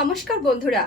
নমস্কার বন্ধুরা।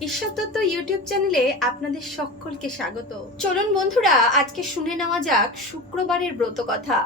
ঈশ্বর তত্ত্ব ইউটিউব চ্যানেলে আপনাদের সকলকে স্বাগত। চলুন বন্ধুরা, আজকে শুনে নেওয়া যাক শুক্রবারের ব্রত কথা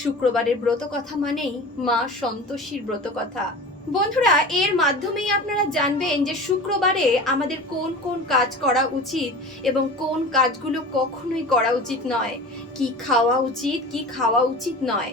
শুক্রবারের ব্রত কথা মানেই মা সন্তোষীর ব্রত কথা বন্ধুরা, এর মাধ্যমেই আপনারা জানবেন যে শুক্রবারে আমাদের কোন কোন কাজ করা উচিত এবং কোন কাজগুলো কখনোই করা উচিত নয়। কি খাওয়া উচিত, কি খাওয়া উচিত নয়।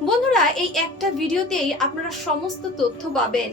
বন্ধুরা, এই একটা ভিডিওতেই আপনারা সমস্ত তথ্য পাবেন।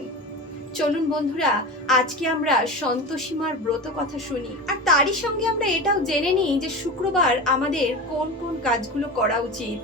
চলুন বন্ধুরা, আজকে আমরা সন্তোষীমার ব্রত কথা শুনি। আর তারই সঙ্গে আমরা এটাও জেনে নিই যে শুক্রবার আমাদের কোন কোন কাজগুলো করা উচিত।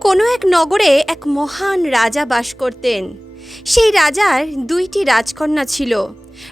কোনো এক নগরে এক মহান রাজা বাস করতেন। সেই রাজার দুইটি রাজকন্যা ছিল।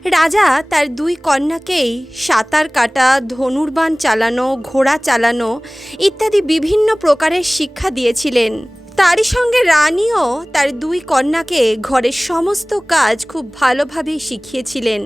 রাজা তার দুই কন্যাকেই সাঁতার কাটা, ধনুর্বাণ চালানো, ঘোড়া চালানো ইত্যাদি বিভিন্ন প্রকারের শিক্ষা দিয়েছিলেন। তারই সঙ্গে রানীও তার দুই কন্যাকে ঘরের সমস্ত কাজ খুব ভালোভাবেই শিখিয়েছিলেন।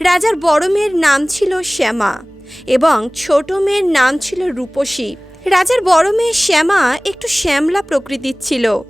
রাজার বড় মেয়ের নাম ছিল শ্যামা এবং ছোট মেয়ের নাম ছিল রূপসী। রাজার বড় মেয়ে শ্যামা একটু শ্যামলা প্রকৃতির ছিল।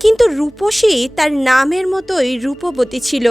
কিন্তু রূপসী তার নামের মতোই রূপবতী ছিল।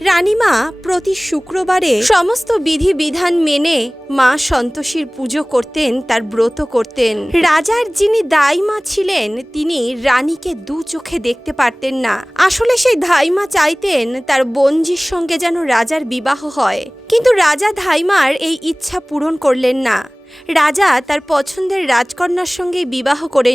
রানীমা প্রতি শুক্রবারে সমস্ত বিধি বিধান মেনে মা সন্তোষীর পুজো করতেন, তার ব্রত করতেন। রাজার যিনি দাইমা ছিলেন, তিনি রানীকে দু চোখে দেখতে পারতেন না। আসলে সেই ধাইমা চাইতেন তার বঞ্জির সঙ্গে যেন রাজার বিবাহ হয়। কিন্তু রাজা ধাইমার এই ইচ্ছা পূরণ করলেন না। রাজা তার পছন্দের রাজকন্যার সঙ্গে বিবাহ করে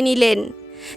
নিলেন।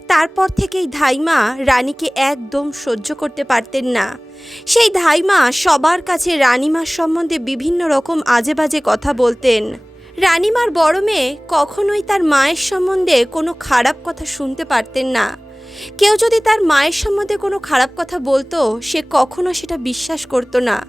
তারপর থেকেই ধাইমা রানীকে একদম সহ্য করতে পারতেন না। সেই ধাইমা সবার কাছে রানীমার সম্বন্ধে বিভিন্ন রকম আজে বাজে কথা বলতেন। রানীমার বড় মেয়ে কখনোই তার মায়ের সম্বন্ধে কোনো খারাপ কথা শুনতে পারতেন না। কেউ যদি তার মায়ের সম্বন্ধে কোনো খারাপ কথা বলতো, সে কখনো সেটা বিশ্বাস করতো না।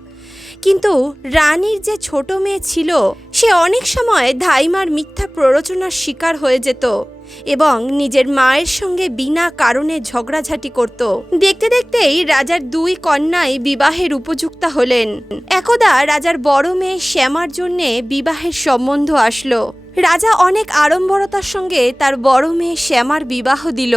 কিন্তু রানীর যে ছোট মেয়ে ছিল, সে অনেক সময় ধাইমার মিথ্যা প্ররোচনার শিকার হয়ে যেত। এবং নিজের মায়ের সঙ্গে বিনা কারণে ঝগড়াঝাটি করত। দেখতে দেখতেই রাজার দুই কন্যাই বিবাহের উপযুক্তা হলেন। একদা রাজার বড় মেয়ে শ্যামার জন্যে বিবাহের সম্বন্ধ আসলো। রাজা অনেক আড়ম্বরতার সঙ্গে তার বড় মেয়ে শ্যামার বিবাহ দিল।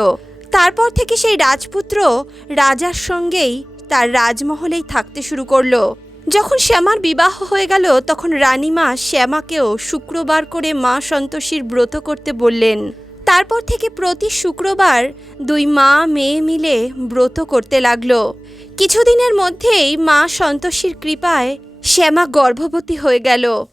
তারপর থেকে সেই রাজপুত্র রাজার সঙ্গেই তার রাজমহলেই থাকতে শুরু করল। যখন শ্যামার বিবাহ হয়ে গেল, তখন রানীমা শ্যামাকেও শুক্রবার করে মা সন্তোষীর ব্রত করতে বললেন। তারপর থেকে প্রতি শুক্রবার দুই মা মেয়ে মিলে ব্রত করতে লাগল। কিছুদিনের মধ্যেই মা সন্তোষীর কৃপায় শ্যামা গর্ভবতী হয়ে গেল।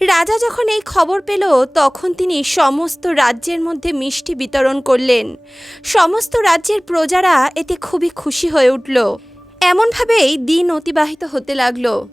রাজা যখন এই খবর পেল, তখন তিনি সমস্ত রাজ্যের মধ্যে মিষ্টি বিতরণ করলেন। সমস্ত রাজ্যের প্রজারা এতে খুবই খুশি হয়ে উঠল। এমনভাবেই দিন অতিবাহিত হতে লাগল।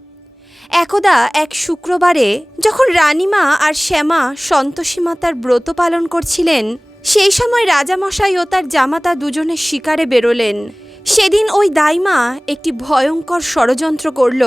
একদা এক শুক্রবারে যখন রানীমা আর শ্যামা সন্তোষী মাতার ব্রত পালন করছিলেন সেই সময় রাজামশাই ও তার জামাতা দুজনে শিকারে বেরোলেন। সেদিন ওই দাইমা একটি ভয়ঙ্কর ষড়যন্ত্র করল।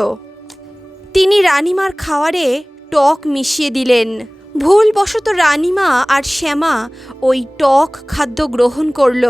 তিনি রানিমার খাওয়ারে টক মিশিয়ে দিলেন। ভুলবশত রানিমা আর শ্যামা ওই টক খাদ্য গ্রহণ করল,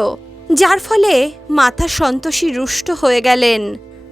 যার ফলে মাথা সন্তোষী রুষ্ট হয়ে গেলেন।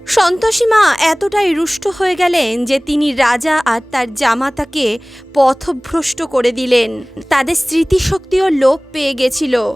সন্তোষী মা এতটাই রুষ্ট হয়ে গেলেন যে তিনি রাজা আর তার জামাতাকে পথভ্রষ্ট করে দিলেন। তাদের স্মৃতিশক্তিও লোপ পেয়ে গেছিল।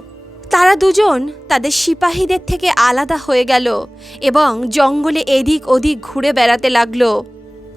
তারা দুজন তাদের সিপাহীদের থেকে আলাদা হয়ে গেল এবং জঙ্গলে এদিক ওদিক ঘুরে বেড়াতে লাগল।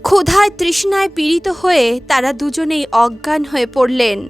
ক্ষুধায় তৃষ্ণায় পীড়িত হয়ে তারা দুজনেই অজ্ঞান হয়ে পড়লেন।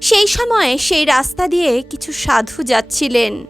সেই সময় সেই রাস্তা দিয়ে কিছু সাধু যাচ্ছিলেন।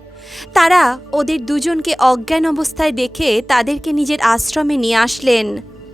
তারা ওদের দুজনকে অজ্ঞান অবস্থায় দেখে তাদেরকে নিজের আশ্রমে নিয়ে আসলেন।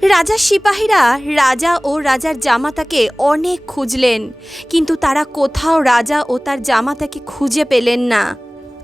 রাজার সিপাহীরা রাজা ও রাজার জামাতাকে অনেক খুঁজলেন, কিন্তু তারা কোথাও রাজা ও তার জামাতাকে খুঁজে পেলেন না।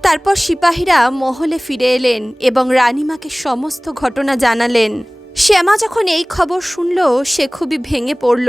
তারপর সিপাহীরা মহলে ফিরে এলেন এবং রানীমাকে সমস্ত ঘটনা জানালেন। শ্যামা যখন এই খবর শুনল, সে খুবই ভেঙে পড়ল।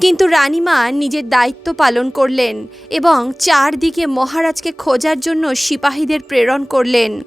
কিন্তু রানীমা নিজের দায়িত্ব পালন করলেন এবং চারদিকে মহারাজকে খোঁজার জন্য সিপাহীদের প্রেরণ করলেন।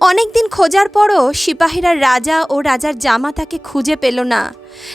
অনেকদিন খোঁজার পরও সিপাহীরা রাজা ও রাজার জামাতাকে খুঁজে পেল না।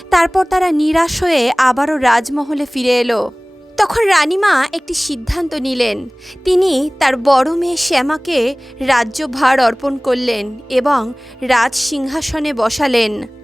তারপর তারা নিরাশ হয়ে আবারও রাজমহলে ফিরে এলো। তখন রানীমা একটি সিদ্ধান্ত নিলেন। তিনি তার বড় মেয়ে শ্যামাকে রাজ্যভার অর্পণ করলেন এবং রাজ সিংহাসনে বসালেন।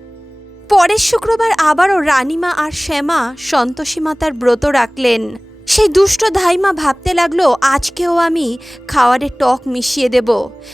পরের শুক্রবার আবারও রানীমা আর শ্যামা সন্তোষী মাতার ব্রত রাখলেন। সেই দুষ্ট ধাইমা ভাবতে লাগল, আজকেও আমি খাওয়ারে টক মিশিয়ে দেব।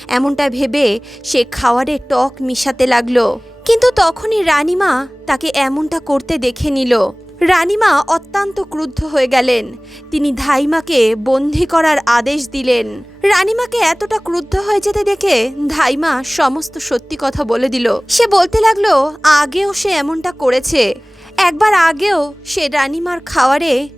এমনটা ভেবে সে খাওয়ারে টক মিশাতে লাগল। কিন্তু তখনই রানীমা তাকে এমনটা করতে দেখে নিল। রানীমা অত্যন্ত ক্রুদ্ধ হয়ে গেলেন। তিনি ধাইমাকে বন্দি করার আদেশ দিলেন। রানীমাকে এতটা ক্রুদ্ধ হয়ে যেতে দেখে ধাইমা সমস্ত সত্যি কথা বলে দিল। সে বলতে লাগল, আগেও সে এমনটা করেছে। একবার আগেও সে রানীমার খাওয়ারে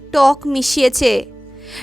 টক মিশিয়েছে।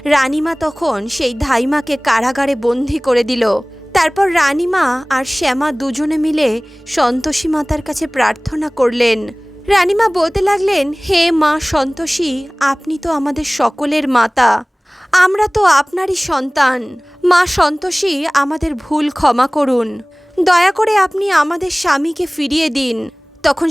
রানীমা তখন সেই ধাইমাকে কারাগারে বন্দি করে দিল। তারপর রানীমা আর শ্যামা দুজনে মিলে সন্তোষী মাতার কাছে প্রার্থনা করলেন। রানীমা বলতে লাগলেন, হে মা সন্তোষী, আপনি তো আমাদের সকলের মাতা। আমরা তো আপনারই সন্তান। মা সন্তোষী, আমাদের ভুল ক্ষমা করুন। দয়া করে আপনি আমাদের স্বামীকে ফিরিয়ে দিন। তখন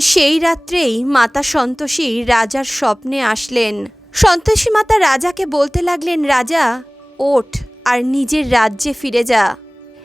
সেই রাত্রেই মাতা সন্তোষী রাজার স্বপ্নে আসলেন। সন্তোষী মাতা রাজাকে বলতে লাগলেন, রাজা, ওঠ আর নিজের রাজ্যে ফিরে যা।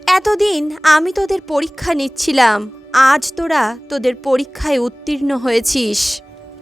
এতদিন আমি তোদের পরীক্ষা নিচ্ছিলাম। আজ তোরা তোদের পরীক্ষায় উত্তীর্ণ হয়েছিস।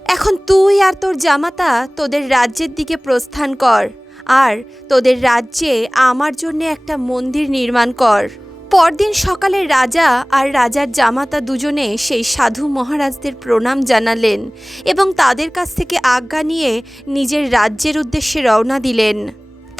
এখন তুই আর তোর জামাতা তোদের রাজ্যের দিকে প্রস্থান কর আর তোদের রাজ্যে আমার জন্য একটা মন্দির নির্মাণ কর। পরদিন সকালে রাজা আর রাজার জামাতা দুজনে সেই সাধু মহারাজদের প্রণাম জানালেন এবং তাদের কাছ থেকে আজ্ঞা নিয়ে নিজের রাজ্যের উদ্দেশ্যে রওনা দিলেন।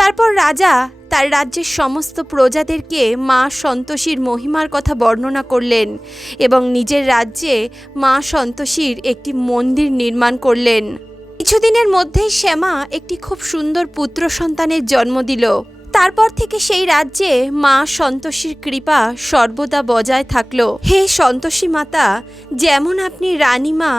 তারপর রাজা তার রাজ্যের সমস্ত প্রজাদেরকে মা সন্তোষীর মহিমার কথা বর্ণনা করলেন এবং নিজের রাজ্যে মা সন্তোষীর একটি মন্দির নির্মাণ করলেন। কিছুদিনের মধ্যেই শ্যামা একটি খুব সুন্দর পুত্র সন্তানের জন্ম দিল। তারপর থেকে সেই রাজ্যে মা সন্তোষীর কৃপা সর্বদা বজায় থাকল। হে সন্তোষী মাতা, যেমন আপনি রানীমা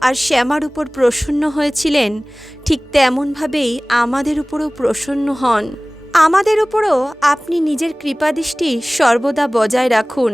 আর শ্যামার উপর প্রসন্ন হয়েছিলেন, ঠিক তেমনভাবেই আমাদের উপরও প্রসন্ন হন। আমাদের উপরও আপনি নিজের কৃপাদৃষ্টি সর্বদা বজায় রাখুন।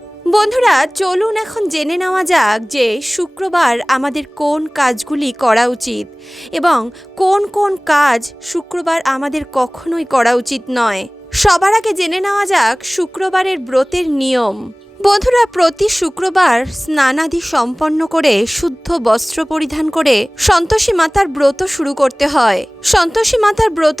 বন্ধুরা, চলুন এখন জেনে নেওয়া যাক যে শুক্রবার আমাদের কোন কাজগুলি করা উচিত এবং কোন কোন কাজ শুক্রবার আমাদের কখনোই করা উচিত নয়। সবার আগে জেনে নেওয়া যাক শুক্রবারের ব্রতের নিয়ম। বন্ধুরা, প্রতি শুক্রবার স্নানাদি সম্পন্ন করে, শুদ্ধ বস্ত্র পরিধান করে সন্তোষী মাতার ব্রত শুরু করতে হয়। সন্তোষী মাতার ব্রত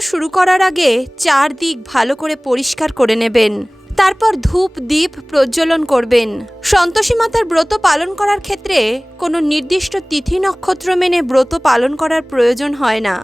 শুরু করার আগে চারদিক ভালো করে পরিষ্কার করে নেবেন। তারপর ধূপ দ্বীপ প্রজ্বলন করবেন। সন্তোষী মাতার ব্রত পালন করার ক্ষেত্রে কোনো নির্দিষ্ট তিথি নক্ষত্র মেনে ব্রত পালন করার প্রয়োজন হয় না।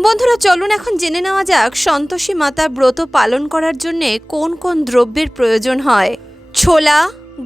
বন্ধুরা, চলুন এখন জেনে নেওয়া যাক সন্তোষী মাতা ব্রত পালন করার জন্য কোন কোন দ্রব্যের প্রয়োজন হয়। ছোলা,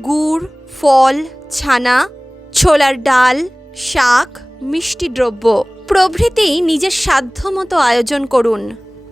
গুড়, ফল, ছানা, ছোলার ডাল, শাক, মিষ্টি দ্রব্য। প্রভৃতি নিজের সাধ্যমতো আয়োজন করুন।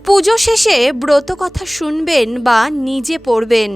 পুজো শেষে ব্রত কথা শুনবেন বা নিজে পড়বেন।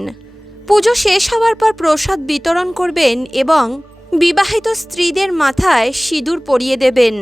পুজো শেষ হওয়ার পর প্রসাদ বিতরণ করবেন এবং বিবাহিত স্ত্রীদের মাথায় সিঁদুর পরিয়ে দেবেন।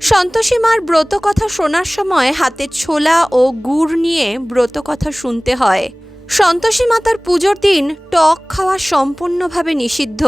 সন্তোষী মার ব্রত কথা শোনার সময় হাতে ছোলা ও গুড় নিয়ে ব্রত কথা শুনতে হয়। সন্তোষী মাতার পুজোর দিন টক খাওয়া সম্পূর্ণভাবে নিষিদ্ধ।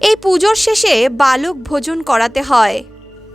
এই পুজোর শেষে বালক ভোজন করাতে হয়।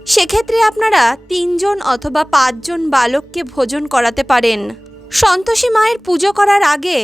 সেক্ষেত্রে আপনারা তিনজন অথবা পাঁচজন বালককে ভোজন করাতে পারেন। সন্তোষী মায়ের পুজো করার আগে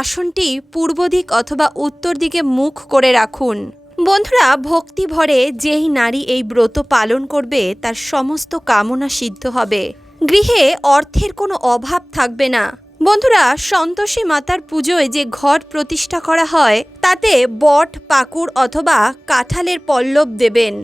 আসনটি পূর্ব দিক অথবা উত্তর দিকে মুখ করে রাখুন। বন্ধুরা, ভক্তি ভরে যেই নারী এই ব্রত পালন করবে, তার সমস্ত কামনা সিদ্ধ হবে। গৃহে অর্থের কোনো অভাব থাকবে না। বন্ধুরা, সন্তোষী মাতার পুজোয় যে ঘট প্রতিষ্ঠা করা হয়, তাতে বট, পাকুড় অথবা কাঁঠালের পল্লব দেবেন।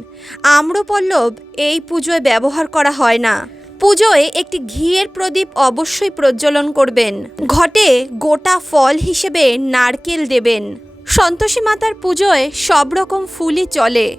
আম্রপল্লব এই পুজোয় ব্যবহার করা হয় না। পুজোয় একটি ঘিয়ের প্রদীপ অবশ্যই প্রজ্বলন করবেন। ঘটে গোটা ফল হিসেবে নারকেল দেবেন। সন্তোষী মাতার পুজোয় সব রকম ফুলই চলে।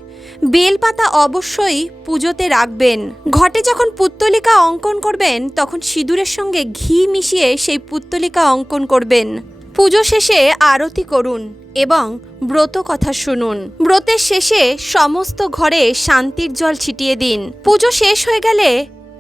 বেলপাতা অবশ্যই পুজোতে রাখবেন। ঘটে যখন পুত্তলিকা অঙ্কন করবেন, তখন সিঁদুরের সঙ্গে ঘি মিশিয়ে সেই পুত্তলিকা অঙ্কন করবেন। পুজো শেষে আরতি করুন এবং ব্রত কথা শুনুন। ব্রতের শেষে সমস্ত ঘরে শান্তির জল ছিটিয়ে দিন। পুজো শেষ হয়ে গেলে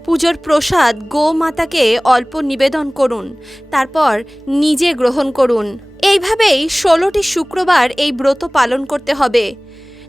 পুজোর প্রসাদ গো মাতাকে অল্প নিবেদন করুন, তারপর নিজে গ্রহণ করুন। এইভাবেই ষোলোটি শুক্রবার এই ব্রত পালন করতে হবে।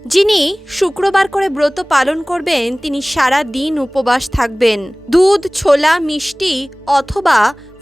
যিনি শুক্রবার করে ব্রত পালন করবেন, তিনি সারা দিন উপবাস থাকবেন। দুধ, ছোলা, মিষ্টি অথবা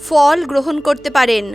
ফল গ্রহণ করতে পারেন।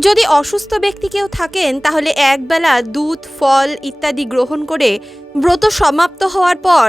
যদি অসুস্থ ব্যক্তি কেউ থাকেন, তাহলে একবেলা দুধ, ফল ইত্যাদি গ্রহণ করে ব্রত সমাপ্ত হওয়ার পর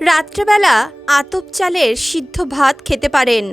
রাত্রেবেলা আতপ চালের সিদ্ধ ভাত খেতে পারেন।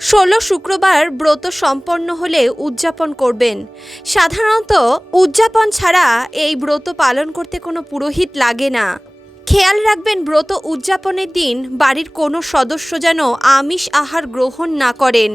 ষোলো শুক্রবার ব্রত সম্পন্ন হলে উদযাপন করবেন। সাধারণত উদযাপন ছাড়া এই ব্রত পালন করতে কোনো পুরোহিত লাগে না। খেয়াল রাখবেন ব্রত উদযাপনের দিন বাড়ির কোনো সদস্য যেন আমিষ আহার গ্রহণ না করেন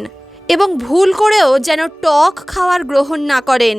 এবং ভুল করেও যেন টক খাওয়ার গ্রহণ না করেন।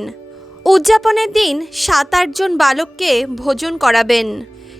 উদযাপনের দিন সাত আটজন বালককে ভোজন করাবেন।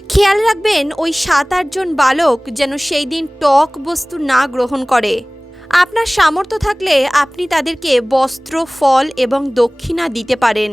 খেয়াল রাখবেন ওই সাত আটজন বালক যেন সেই দিন টক বস্তু না গ্রহণ করে। আপনার সামর্থ্য থাকলে আপনি তাদেরকে বস্ত্র, ফল এবং দক্ষিণা দিতে পারেন।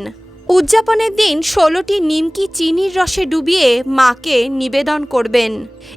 উদযাপনের দিন ষোলোটি নিমকি চিনির রসে ডুবিয়ে মাকে নিবেদন করবেন।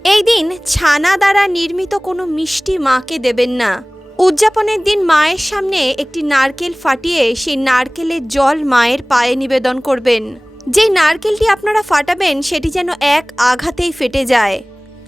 এই দিন ছানা দ্বারা নির্মিত কোনো মিষ্টি মাকে দেবেন না। উদযাপনের দিন মায়ের সামনে একটি নারকেল ফাটিয়ে সেই নারকেলের জল মায়ের পায়ে নিবেদন করবেন। যেই নারকেলটি আপনারা ফাটাবেন, সেটি যেন এক আঘাতেই ফেটে যায়।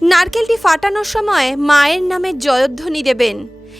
নারকেলটি ফাটানোর সময় মায়ের নামে জয়ধ্বনি দেবেন।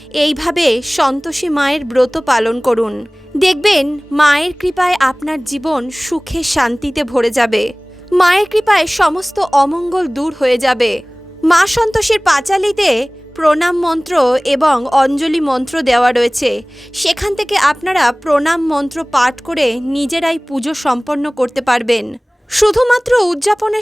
এইভাবে সন্তোষী মায়ের ব্রত পালন করুন। দেখবেন মায়ের কৃপায় আপনার জীবন সুখে শান্তিতে ভরে যাবে। মায়ের কৃপায় সমস্ত অমঙ্গল দূর হয়ে যাবে। মা সন্তোষীর পাঁচালিতে প্রণাম মন্ত্র এবং অঞ্জলি মন্ত্র দেওয়া রয়েছে। সেখান থেকে আপনারা প্রণাম মন্ত্র পাঠ করে নিজেরাই পুজো সম্পন্ন করতে পারবেন। শুধুমাত্র উদযাপনের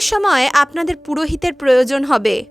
সময় আপনাদের পুরোহিতের প্রয়োজন হবে।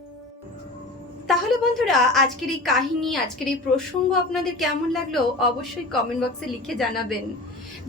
তাহলে বন্ধুরা, আজকের এই কাহিনী, আজকের এই প্রসঙ্গ আপনাদের কেমন লাগল অবশ্যই কমেন্ট বক্সে লিখে জানাবেন।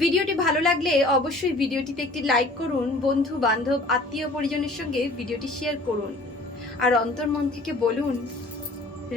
ভিডিওটি ভালো লাগলে অবশ্যই ভিডিওটিতে একটি লাইক করুন, বন্ধু, বান্ধব, আত্মীয়, পরিজনের সঙ্গে ভিডিওটি শেয়ার করুন। আর অন্তর্মন থেকে বলুন,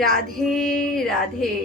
রাধে রাধে।